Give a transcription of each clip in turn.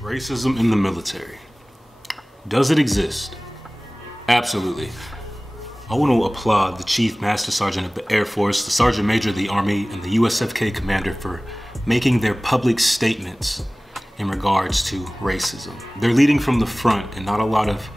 Racism in the military. Does it exist? Absolutely. I want to applaud the Chief Master Sergeant of the Air Force, the Sergeant Major of the Army, and the USFK Commander for making their public statements in regards to racism. They're leading from the front, and not a lot of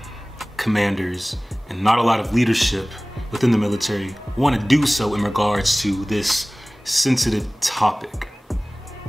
commanders and not a lot of leadership within the military want to do so in regards to this sensitive topic.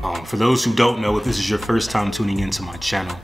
Um, for those who don't know, if this is your first time tuning into my channel,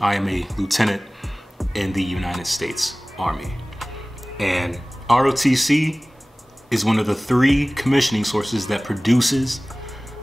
I am a lieutenant in the United States Army. And ROTC is one of the three commissioning sources that produces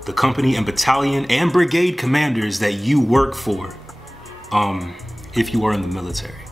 the company and battalion and brigade commanders that you work for um, if you are in the military.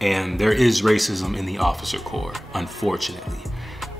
And there is racism in the officer corps, unfortunately.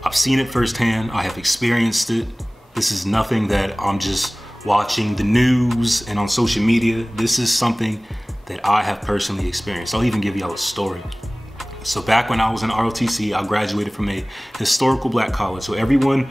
I've seen it firsthand, I have experienced it. This is nothing that I'm just watching the news and on social media. This is something that I have personally experienced. I'll even give y'all a story. So back when I was in ROTC, I graduated from a historical black college. So everyone,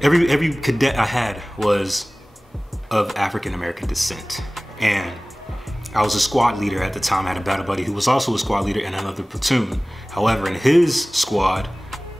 every every cadet I had was of African American descent. And I was a squad leader at the time. I had a battle buddy who was also a squad leader in another platoon. However, in his squad,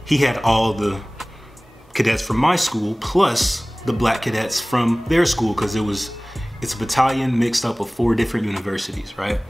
he had all the cadets from my school plus the black cadets from their school because it was it's a battalion mixed up of four different universities, right?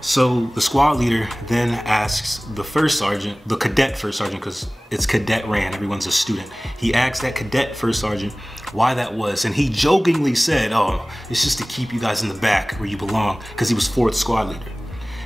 So the squad leader then asks the first sergeant, the cadet first sergeant, because it's cadet ran, everyone's a student. He asks that cadet first sergeant why that was, and he jokingly said, oh, it's just to keep you guys in the back where you belong, because he was fourth squad leader.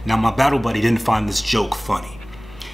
Now my battle buddy didn't find this joke funny.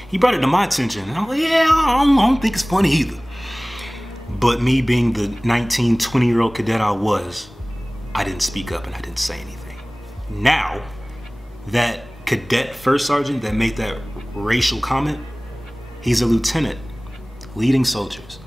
He brought it to my attention, and I'm like, yeah, I don't, I don't think it's funny either. But me being the 19, 20 year old cadet I was, I didn't speak up and I didn't say anything. Now, that cadet first sergeant that made that racial comment, he's a lieutenant leading soldiers.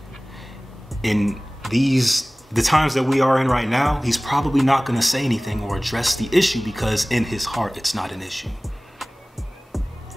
In these, the times that we are in right now, he's probably not gonna say anything or address the issue because in his heart, it's not an issue.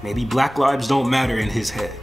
Maybe black lives don't matter in his head.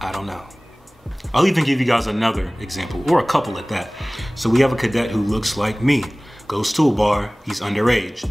I don't know. I'll even give you guys another example, or a couple at that. So we have a cadet who looks like me, goes to a bar, he's underage,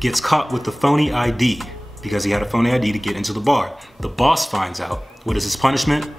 gets caught with the phony ID because he had a phony ID to get into the bar. The boss finds out. What is his punishment?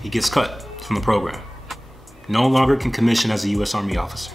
He gets cut from the program. No longer can commission as a US Army officer.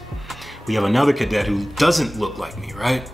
We have another cadet who doesn't look like me, right?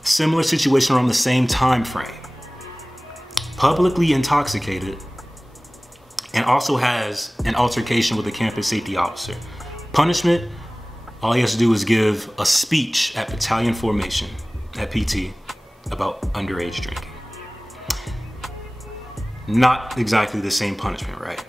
Similar situation around the same time frame. Publicly intoxicated, and also has an altercation with a campus safety officer. Punishment, all he has to do is give a speech at battalion formation at PT about underage drinking. Not exactly the same punishment, right?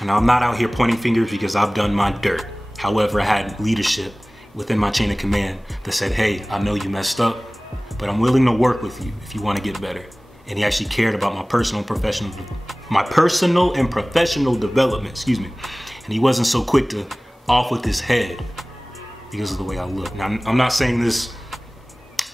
And I'm not out here pointing fingers because I've done my dirt. However, I had leadership within my chain of command that said, hey, I know you messed up, but I'm willing to work with you if you want to get better. And he actually cared about my personal and professional my personal and professional development, excuse me. And he wasn't so quick to off with his head because of the way I look. Now, I'm not saying this,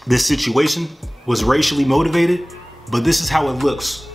this situation was racially motivated, but this is how it looks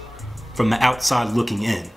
from the outside looking in.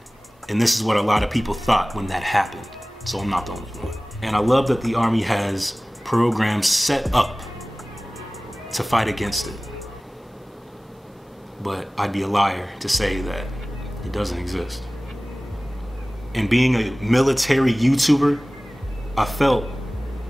And this is what a lot of people thought when that happened. So I'm not the only one. And I love that the Army has programs set up to fight against it. But I'd be a liar to say that it doesn't exist. And being a military YouTuber, I felt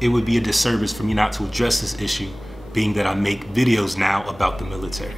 it would be a disservice for me not to address this issue, being that I make videos now about the military.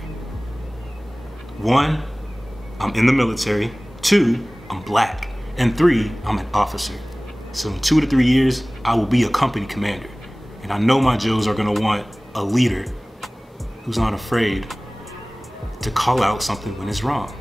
One, I'm in the military. Two, I'm black. And three, I'm an officer. So in two to three years, I will be a company commander. And I know my Joes are gonna want a leader who's not afraid to call out something when it's wrong.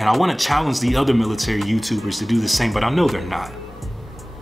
And I want to challenge the other military YouTubers to do the same, but I know they're not.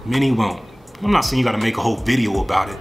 Many won't. I'm not saying you gotta make a whole video about it,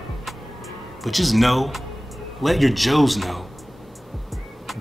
but just know, let your Joes know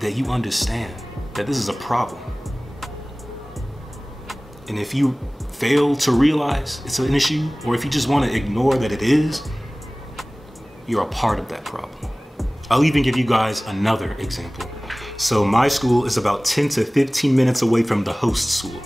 that you understand that this is a problem. And if you fail to realize it's an issue, or if you just want to ignore that it is, you're a part of that problem. I'll even give you guys another example. So my school is about 10 to 15 minutes away from the host school.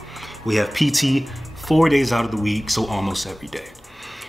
We have PT four days out of the week, so almost every day.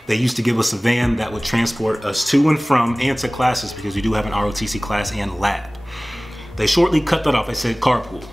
They used to give us a van that would transport us to and from and to classes because we do have an ROTC class and lab. They shortly cut that off. They said carpool.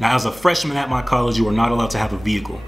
Now, as a freshman at my college, you are not allowed to have a vehicle.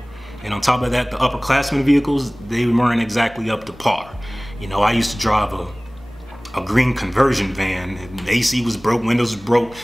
And on top of that, the upperclassmen vehicles, they weren't exactly up to par. You know, I used to drive a, a green conversion van and the AC was broke, windows broke.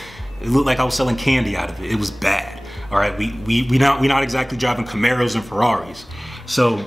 It looked like I was selling candy out of it. It was bad. All right, we, we, we not, we not exactly driving Camaros and Ferraris. So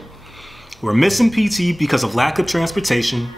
we're missing PT because of lack of transportation.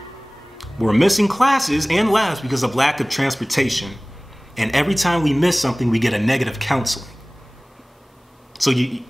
We're missing classes and labs because of lack of transportation. And every time we miss something, we get a negative counseling. So you,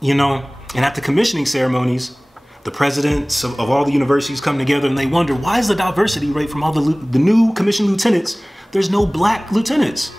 you know, and at the commissioning ceremonies, the presidents of, all the universities come together and they wonder why is the diversity rate from all the, the new commissioned lieutenants, there's no black lieutenants.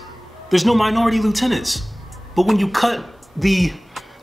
There's no minority lieutenants. But when you cut the,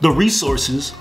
the resources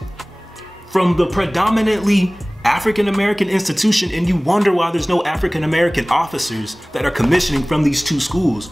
from the predominantly African American institution and you wonder why there's no African American officers that are commissioning from these two schools,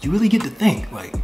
you really get to think like,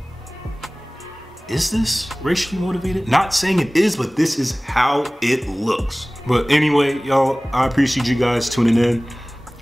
is this racially motivated? Not saying it is, but this is how it looks. But anyway, y'all, I appreciate you guys tuning in.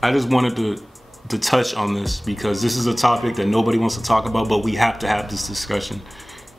I just wanted to to touch on this because this is a topic that nobody wants to talk about, but we have to have this discussion.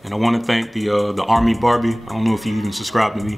And I want to thank the uh, the Army Barbie. I don't know if you even subscribed to me,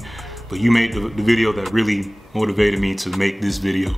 but you made the, the video that really motivated me to make this video.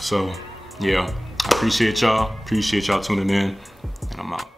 So yeah, I appreciate y'all. Appreciate y'all tuning in, and I'm out.